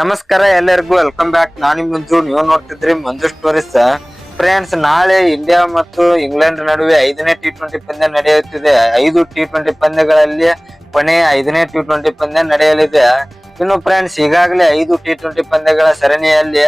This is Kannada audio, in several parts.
ನಮಸ್ಕಾರ ಎಲ್ಲರಿಗೂ ವೆಲ್ಕಮ್ ಬ್ಯಾಕ್ ನಾನು ನಿಮ್ ಮಂಜು, ನೀವು ನೋಡ್ತಿದ್ರಿ ಮಂಜು ಸ್ಟೋರೀಸ್ ಫ್ರೆಂಡ್ಸ್ ನಾಳೆ ಇಂಡಿಯಾ ಮತ್ತು ಇಂಗ್ಲೆಂಡ್ ನಡುವೆ ಐದನೇ ಟಿ ಟ್ವೆಂಟಿ ಪಂದ್ಯ ನಡೆಯುತ್ತಿದೆ. ಐದು ಟಿ ಟ್ವೆಂಟಿ ಪಂದ್ಯಗಳಲ್ಲಿ ಕೊನೆಯ ಐದನೇ ಟಿ ಟ್ವೆಂಟಿ ಪಂದ್ಯ ನಡೆಯಲಿದೆ. ಇನ್ನು ಫ್ರೆಂಡ್ಸ್ ಈಗಾಗಲೇ ಐದು ಟಿ ಟ್ವೆಂಟಿ ಪಂದ್ಯಗಳ ಸರಣಿಯಲ್ಲಿ,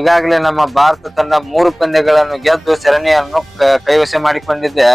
ಈಗಾಗಲೇ ನಮ್ಮ ಭಾರತ ತಂಡ ಮೂರು ಪಂದ್ಯಗಳನ್ನು ಗೆದ್ದು ಸರಣಿಯನ್ನು ಕೈವಶ ಮಾಡಿಕೊಂಡಿದೆ.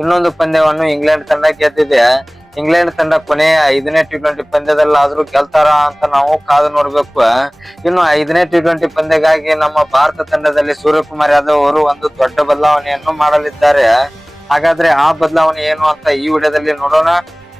ಇನ್ನೊಂದು ಪಂದ್ಯವನ್ನು ಇಂಗ್ಲೆಂಡ್ ತಂಡ ಗೆದ್ದಿದೆ. ಇಂಗ್ಲೆಂಡ್ ತಂಡ ಕೊನೆಯ ಐದನೇ ಟಿ ಟ್ವೆಂಟಿ ಪಂದ್ಯದಲ್ಲಾದ್ರೂ ಗೆಲ್ತಾರ ಅಂತ ನಾವು ಕಾದು ನೋಡ್ಬೇಕು ಇನ್ನು ಐದನೇ ಟಿ ಟ್ವೆಂಟಿ ಪಂದ್ಯಗಾಗಿ ನಮ್ಮ ಭಾರತ ತಂಡದಲ್ಲಿ ಸೂರ್ಯಕುಮಾರ್ ಯಾದವ್ ಅವರು ಒಂದು ದೊಡ್ಡ ಬದಲಾವಣೆಯನ್ನು ಮಾಡಲಿದ್ದಾರೆ. ಹಾಗಾದ್ರೆ ಆ ಬದಲಾವಣೆ ಏನು ಅಂತ ಈ ವಿಡಿಯೋದಲ್ಲಿ ನೋಡೋಣ.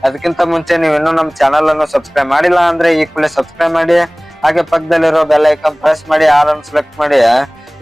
ಅದಕ್ಕಿಂತ ಮುಂಚೆ ನೀವು ಇನ್ನೂ ನಮ್ಮ ಚಾನಲ್ ಅನ್ನು ಸಬ್ಸ್ಕ್ರೈಬ್ ಮಾಡಿಲ್ಲ ಅಂದ್ರೆ ಈ ಕೂಡಲೇ ಸಬ್ಸ್ಕ್ರೈಬ್ ಮಾಡಿ, ಹಾಗೆ ಪಕ್ಕದಲ್ಲಿರೋ ಬೆಲ್ ಐಕನ್ ಪ್ರೆಸ್ ಮಾಡಿ ಆಲ್ ಅನ್ನು ಸೆಲೆಕ್ಟ್ ಮಾಡಿ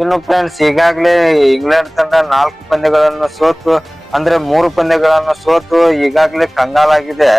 ಇನ್ನು ಫ್ರೆಂಡ್ಸ್ ಈಗಾಗಲೇ ಇಂಗ್ಲೆಂಡ್ ತಂಡ ನಾಲ್ಕು ಪಂದ್ಯಗಳನ್ನು ಸೋತು ಅಂದ್ರೆ ಮೂರು ಪಂದ್ಯಗಳನ್ನು ಸೋತು ಈಗಾಗಲೇ ಕಂಗಾಲಾಗಿದೆ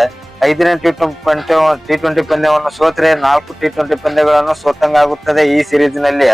ಐದನೇ ಟಿ ಟ್ವೆಂಟಿ ಟಿ ಟ್ವೆಂಟಿ ಪಂದ್ಯವನ್ನು ಸೋತ್ರೆ ನಾಲ್ಕು ಟಿ ಟ್ವೆಂಟಿ ಪಂದ್ಯಗಳನ್ನು ಸೋತಂಗಾಗುತ್ತದೆ ಈ ಸಿರೀಸ್ನಲ್ಲಿ.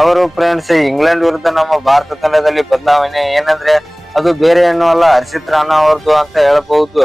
ಅವರು ಫ್ರೆಂಡ್ಸ್ ಇಂಗ್ಲೆಂಡ್ ವಿರುದ್ಧ ನಮ್ಮ ಭಾರತ ತಂಡದಲ್ಲಿ ಬದಲಾವಣೆ ಏನಂದ್ರೆ ಅದು ಬೇರೆ ಏನು ಅಲ್ಲ, ಹರ್ಷಿತ್ ರಾಣಾ ಅವ್ರದ್ದು ಅಂತ ಹೇಳಬಹುದು.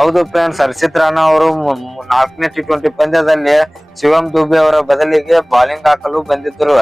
ಹೌದು ಫ್ರೆಂಡ್ಸ್ ಹರ್ಷಿತ್ ರಾಣಾ ಅವರು ನಾಲ್ಕನೇ ಟಿ ಟ್ವೆಂಟಿ ಪಂದ್ಯದಲ್ಲಿ ಶಿವಂ ದುಬೆ ಅವರ ಬದಲಿಗೆ ಬಾಲಿಂಗ್ ಹಾಕಲು ಬಂದಿದ್ರು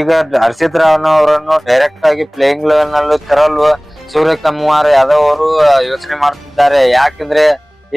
ಈಗ ಹರ್ಷಿತ್ ರಾಣಾ ಅವರನ್ನು ಡೈರೆಕ್ಟ್ ಆಗಿ ಪ್ಲೇಯಿಂಗ್ ಲೆವೆಲ್ ನಲ್ಲೂ ತರಲು ಸೂರ್ಯಕುಮಾರ್ ಯಾದವ್ ಅವರು ಯೋಚನೆ ಮಾಡ್ತಿದ್ದಾರೆ. ಯಾಕಂದ್ರೆ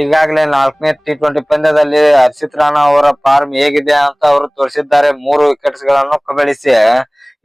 ಈಗಾಗಲೇ ನಾಲ್ಕನೇ ಟಿ ಟ್ವೆಂಟಿ ಪಂದ್ಯದಲ್ಲಿ ಹರ್ಷಿತ್ ರಾಣಾ ಅವರ ಫಾರ್ಮ್ ಹೇಗಿದೆ ಅಂತ ಅವರು ತೋರಿಸಿದ್ದಾರೆ. ಮೂರು ವಿಕೆಟ್ಸ್ಗಳನ್ನು ಕಬಳಿಸಿ.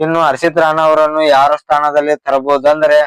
ಇನ್ನು ಹರ್ಷಿತ್ ರಾಣಾ ಅವರನ್ನು ಯಾರ ಸ್ಥಾನದಲ್ಲಿ ತರಬಹುದು ಅಂದ್ರೆ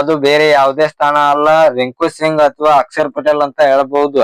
ಅದು ಬೇರೆ ಯಾವುದೇ ಸ್ಥಾನ ಅಲ್ಲ. ರಿಂಕು ಸಿಂಗ್ ಅಥವಾ ಅಕ್ಷರ್ ಪಟೇಲ್ ಅಂತ ಹೇಳಬಹುದು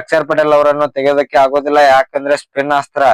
ಅಕ್ಷರ್ ಪಟೇಲ್ ಅವರನ್ನು ತೆಗೆಯೋದಕ್ಕೆ ಆಗೋದಿಲ್ಲ. ಯಾಕಂದ್ರೆ ಸ್ಪಿನ್ ಅಸ್ತ್ರ.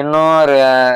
ಇನ್ನು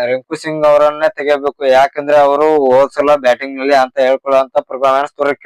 ರಿಂಕು ಸಿಂಗ್ ಅವರನ್ನೇ ತೆಗೆಯಬೇಕು. ಯಾಕಂದ್ರೆ ಅವರು ಹೋದ್ಸಲ ಬ್ಯಾಟಿಂಗ್ನಲ್ಲಿ ಅಂತ ಹೇಳ್ಕೊಳ್ಳುವಂತ ಪರ್ಫಾರ್ಮೆನ್ಸ್ ತೋರಿಕ್